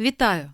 Вітаю!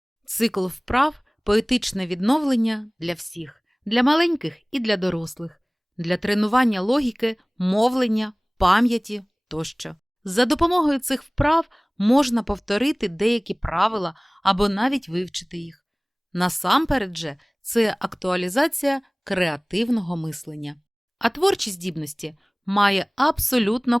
Цикл вправ поетичне відновлення для всіх, для маленьких і для дорослих, для тренування логіки, мовлення, пам'яті тощо. За допомогою цих вправ можна повторити деякі правила або навіть вивчити їх. Насамперед же це актуалізація креативного мислення. А творчі здібності має абсолютно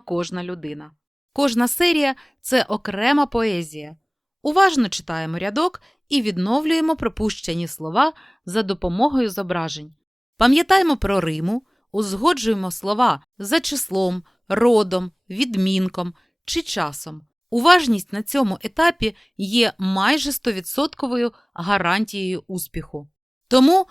кожна людина. Кожна серія це окрема поезія. Уважно читаємо рядок і відновлюємо пропущені слова за допомогою зображень. Пам'ятаємо про Риму, узгоджуємо слова за числом, родом, відмінком чи часом. Уважність на цьому етапі є майже 100% гарантією успіху. Тому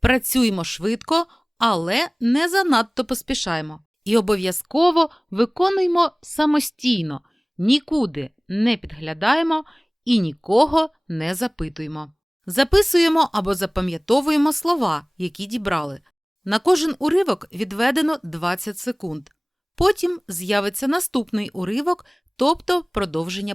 працюємо швидко, але не занадто поспішаємо. І обов'язково виконуємо самостійно, нікуди не підглядаємо і нікого не запитуємо. Записуємо або запам'ятовуємо слова, які дібрали. На кожен уривок відведено 20 секунд. Потім з'явиться наступний уривок, тобто продовження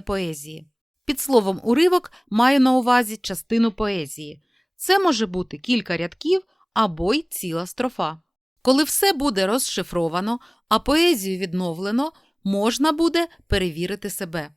поезії. Під словом уривок маю на увазі частину поезії. Це може бути кілька рядків або й ціла строфа. Коли все буде розшифровано, а поезію відновлено, можна буде перевірити себе.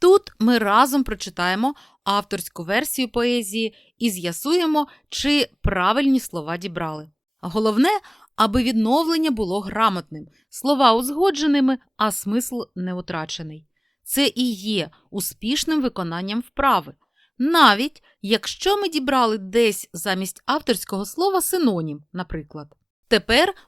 Тут ми разом прочитаємо авторську версію поезії і з'ясуємо, чи правильні слова дібрали. Головне, аби відновлення було грамотним, слова узгодженими, а смисл не утрачений. Це і є успішним виконанням вправи. Навіть якщо ми дібрали десь замість авторського слова синонім, наприклад. Тепер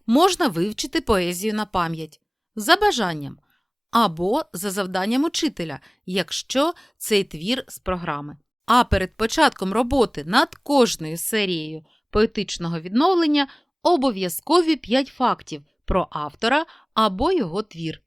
можна вивчити поезію на пам'ять за бажанням або за завданням учителя, якщо цей твір з програми. А перед початком роботи над кожною серією поетичного відновлення обов'язкові 5 фактів про автора або його твір.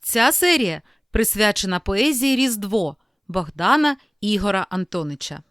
Ця серія присвячена поезії Різдво Богдана Ігора Антонича.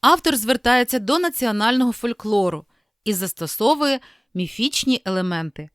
Автор звертається до національного фольклору і застосовує міфічні елементи.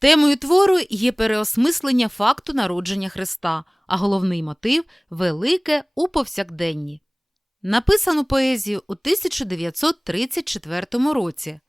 Темою твору є переосмислення факту народження Христа, а головний мотив велике у повсякденні. Написану поезію у 1934 році.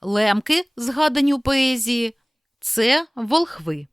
Лемки, згадані у поезії, це волхви.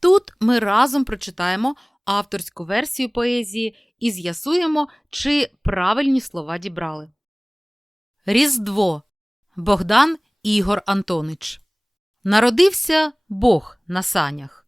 Тут ми разом прочитаємо авторську версію поезії і з'ясуємо, чи правильні слова дібрали. Різдво Богдан Ігор Антонич. Народився Бог на санях.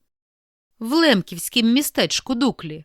В Лемківськім містечку Дуклі.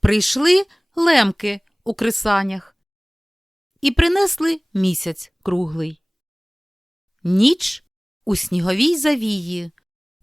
Прийшли лемки у крисанях і принесли місяць круглий. Ніч у сніговій завії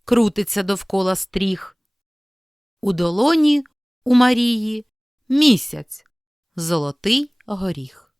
крутиться довкола стріх. У долоні у Марії місяць золотий горіх.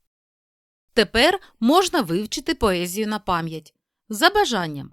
Тепер можна вивчити поезію на пам'ять за бажанням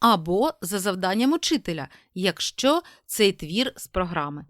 або за завданням учителя, якщо цей твір з програми.